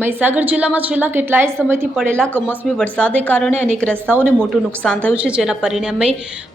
મહીસાગર જિલ્લામાં છેલ્લા કેટલાય સમયથી પડેલા કમોસમી વરસાદને કારણે અનેક રસ્તાઓને મોટું નુકસાન થયું છે, જેના પરિણામે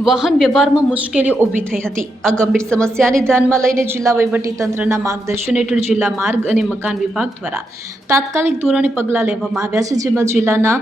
વાહન વ્યવહારમાં મુશ્કેલીઓ ઊભી થઈ હતી. આ ગંભીર સમસ્યાને ધ્યાનમાં લઈને જિલ્લા વહીવટીતંત્રના માર્ગદર્શન હેઠળ જિલ્લા માર્ગ અને મકાન વિભાગ દ્વારા તાત્કાલિક ધોરણે પગલાં લેવામાં આવ્યા છે, જેમાં જિલ્લાના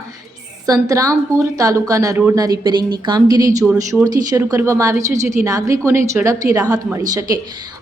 સંતરામપુર તાલુકાના રોડના રિપેરિંગની કામગીરી જોરશોરથી શરૂ કરવામાં આવી છે, જેથી નાગરિકોને ઝડપથી રાહત મળી શકે.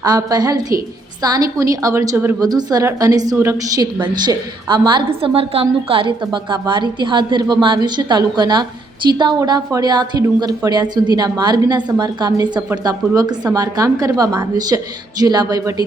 આ પહેલથી સ્થાનિકોની અવરજવર વધુ સરળ અને સુરક્ષિત બનશે. આ માર્ગ સમારકામનું કાર્ય તબક્કાવાર રીતે હાથ ધરવામાં આવ્યું છે. તાલુકાના ચિતાઓડા ફળિયાથી ડુંગર ફળિયા સુધીના માર્ગના સમારકામને સફળતાપૂર્વક સમારકામ કરવામાં આવ્યું છે. જિલ્લા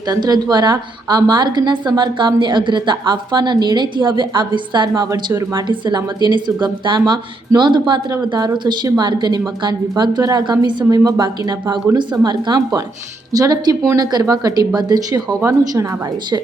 તંત્ર દ્વારા આ માર્ગના સમારકામને અગ્રતા આપવાના નિર્ણયથી હવે આ વિસ્તારમાં અવરજવર માટે સલામતી અને સુગમતામાં નોંધપાત્ર વધારો થશે. માર્ગ અને મકાન વિભાગ દ્વારા આગામી સમયમાં બાકીના ભાગોનું સમારકામ પણ ઝડપથી પૂર્ણ કરવા કટિબદ્ધ છે હોવાનું જણાવાયું છે.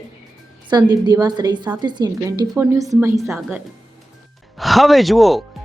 સંદીપ દેવાસરે સાથે CN twenty four news Mahisagar. હવે જુઓ